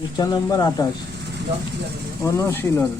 পৃষ্ঠা নম্বর আঠাশ। অনুশীলন।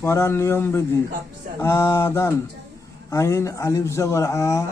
পড়ার নিয়ম বিধি। আদান আইন, আলিফ জবর, আ।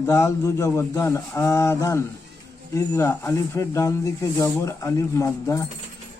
দাল, দু জবর, দান। আদান ইদরা আলিফের ডান দিকে জবর, আলিফ মাদ্দা।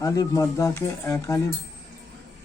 আলিফ মাদ্দাকে এক আলিফ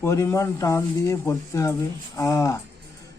পরিমাণ টান দিয়ে পড়তে হবে। আ,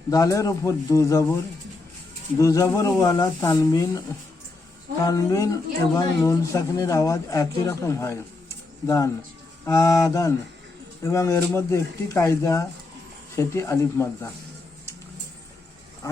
দালের উপর দু জবর। দু জবর ওয়ালা তানবিন তানবিন এবং নুন সাকিনের আওয়াজ একই রকম হয়। দান, আদান এবং এর মধ্যে একটি কায়দা, সেটি আলিফ মাদ্দা।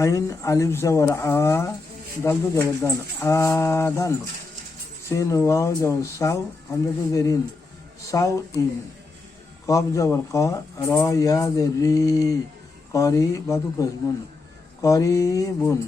আইন আলিফ জবর আ দাল তো জবর দান, আদান। সিন, ওয়াও জবর সাউ আমরা তো জেরিন সাউ ইন। কব জবর ক, র, ইয়া জে রি করি বাতু কসবুন করি, বুন।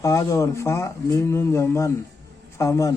ফা জবর ফা, মিম, নুন জমান ফামান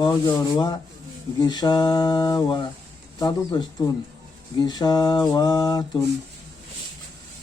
ওয়া তুন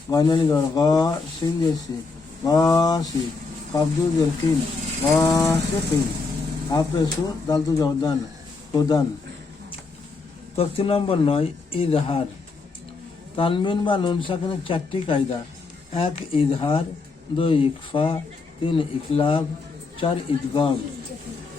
ওয়াইনালি জবর গা সিন জেসি গাসি কাবদু জেরকিন গাসিকিন আপেসু দালতু জবদান হুদান তথ্য নম্বর নয় ইজহার তানমিন বা নুন সাকিনের চারটি কায়দা এক ইজহার দুই ইকফা তিন ইকলাব চার ইদগম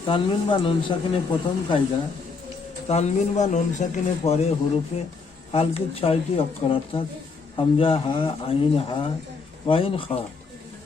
তানমিন বা নুন সাকিনের প্রথম কায়দা। তানমিন বা নুন সাকিনের পরে হুরুফে হালকি ছয়টি অক্ষর, অর্থাৎ হামজা, হা, আইন, হা, ওয়াইন, খ।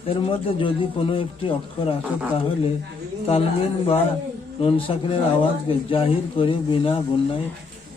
এর মধ্যে যদি কোনো একটি অক্ষর আসে, তাহলে তালমিন বা নুন সাকিনের আওয়াজকে জাহির করে বিনা বন্যায়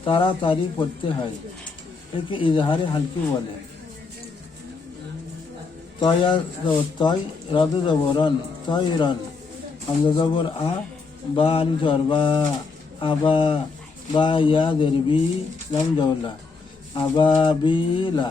তাড়াতাড়ি পড়তে হয়। একে ইজহারে হালকি বলে। তয়া, তয়, রদ, জবরন তয় রন হামজা, জবর, আ বা আন জর বা আবা বা ইয়া দেরবি লাম জবলা আবাবিলা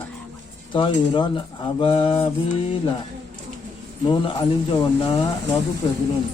তয় রন আবাবিলা নুন আলিম জবর না রদু পেজলুন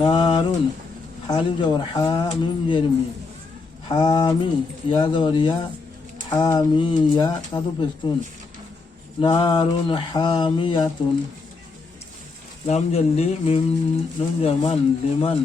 নারুন হালিম জবর হা মিম জেরমি হামি ইয়া জবর ইয়া হামিয়া তাতু পেস্তুন নারুন হামিয়াতুন লাম জল্লি মিম নুন জামান লিমান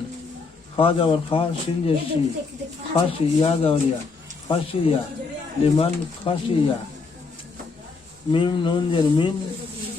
খা জবর খা সিন জেসি খাসি ইয়া জবর ইয়া খাসিয়া লিমান খাসিয়া মিম নুন জের মিন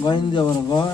গাইন জবর গা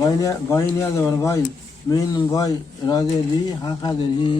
গাইনিয়া গাইনিয়া জবর গাই মিন গাই রাজে রি হাকা দে হি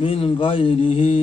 মিন গাই রিহি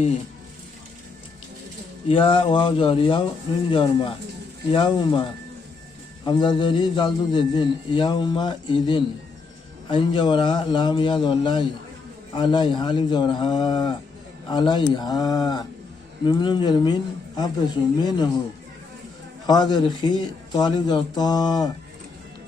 ইয়া ওয়াও জর ইয়াও মিন জর মা ইয়াউমা হামজা জরি জালদু দিন ইয়াউমা ইদিন আইন জবরা লাম ইয়া দল্লাই আলাই হালিম জবর হা আলাই হা মিমনুম জর মিন হাফেসু মিন হু হাদের খি তালিব জর তা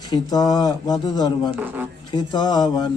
খিতা বাদু দরবান খিতাবান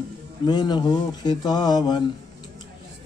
মিন হু খিতাবান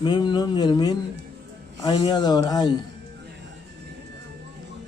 মিম নুন জের মিন আইনিয়া দর আই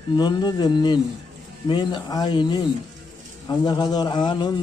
নন্দু জেন্নিন মিন আইনিন হামজা খাদর আ নুন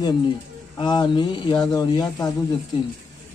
জেন্নি আ নি ইয়া দর ইয়া তাদু জেতিন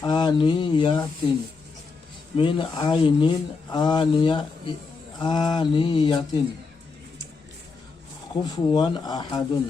আ নি ইয়া তিন মিন আইনিন আ নিয়া আ নি ইয়াতিন কুফুয়ান আহাদুন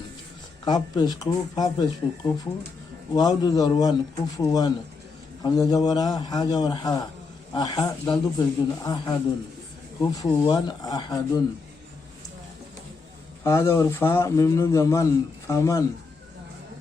কাপ পেশকু ফা পেশকু কুফু ওয়াও দু দরওয়ান কুফুয়ান হামজা জবরা হা জবর হা আহা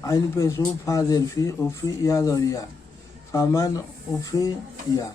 দালদু পেশদুন আহাদুন কুফুয়ান আহাদুন ফা জবর ফা মিমনু জামান ফামান আইন পেশু ফা জেরফি উফি ইয়া দরিয়া ফামান উফি ইয়া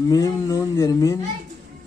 মিম নুন জেরমিন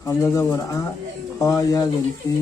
হামজা জবর আ খা ইয়া জেরফি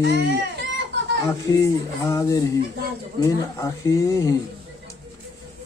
আখি হাদের হি মিন আখিহি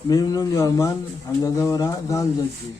মিম নুন জরমান হামজা জবরা দাল জজি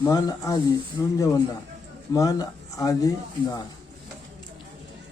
মান আদি নুন জবন্না মান আদি না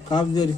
কাবদের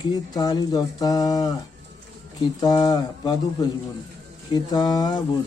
কি তালি দস্তা কিতা বাদু পেশবুন কিতাবুন।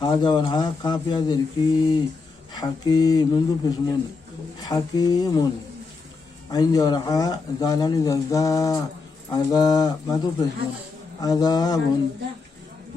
হা জবর হা কাপিয়াদের কি? হাকিমুন দু পেশমুন হাকিমুন। আইন জবর আ জালানি জজদা। আগা বাদু পেশমুন আদাবুন।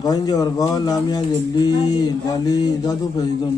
গইন জবর গ লামিয়া জল্লি গলি দাদু পেশদুন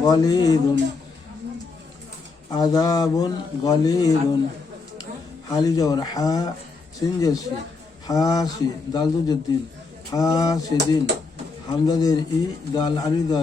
গলিদুন আদাবুন। গলিদুন হালি জবর হা সিনজেসি। হাসি। দালদু জদ্দিন হাসিদিন হামদাদের ই দাল আলি দা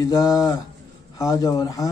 ইদা হা জবর হা,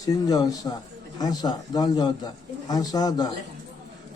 সিন জবর সা হাসা দাল জবর দা হাসাদা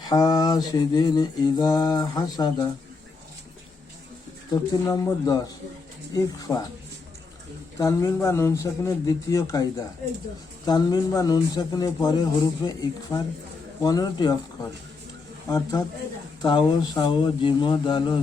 হাসিদিন ইদা হাসাদা তফসিল নম্বর দশ, ইকফা। তানমিন বা নুন দ্বিতীয় কায়দা। তানমিন বা নুন সাকিনের পরে হরুফে ইকফার পনেরোটি অক্ষর। অর্থাৎ তাও, সাও, জিম দালো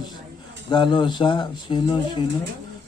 দালো সা সিনো সিনো,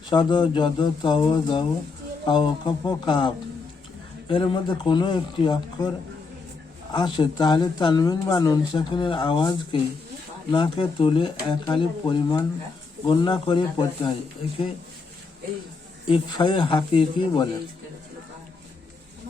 সদ যদ তাও, দাও কপ, কাপ। এর মধ্যে কোনো একটি অক্ষর আসে, তাহলে তানমিন বা নুন সাকিনের আওয়াজকে নাকে তুলে একালি পরিমাণ গণ্য করে পড়তে হয়। একে ইকফাই হাকিকি বলে।